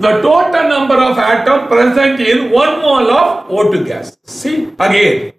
the total number of atoms present in 1 mole of O2 gas. See, again,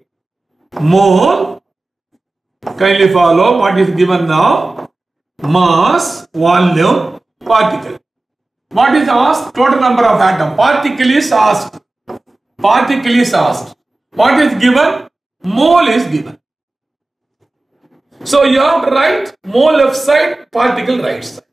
mole, kindly follow what is given now, mass, volume, particle. What is asked? Total number of atom. Particle is asked. Particle is asked. What is given? Mole is given. So you have write mole left side, particle right side.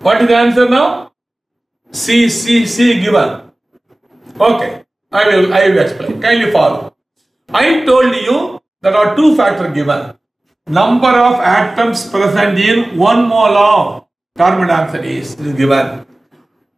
What is the answer now? C, C, C given. Okay, I will, I will explain. Kindly follow. I told you there are two factors given. Number of atoms present in one mole of carbon dioxide is, given.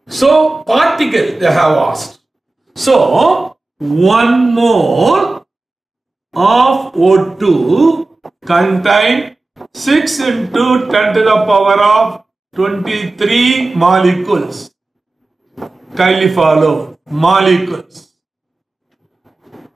So particle they have asked. So one mole of O2 contain 6 into 10 to the power of 23 molecules. Kindly follow molecules.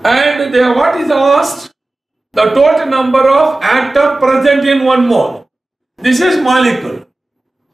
And there, what is asked? The total number of atom present in one mole. This is molecule.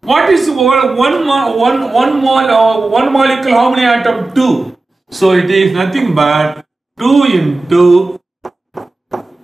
What is one, one, one, one, mole, uh, one molecule? How many atom? Two. So it is nothing but 2 into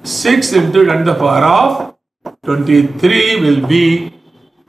6 into 10 to the power of 23 will be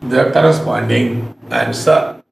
the corresponding answer.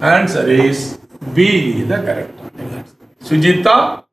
Answer is B, the correct answer. Sujita,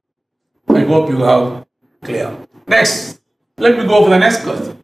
I hope you have clear. Next, let me go for the next question.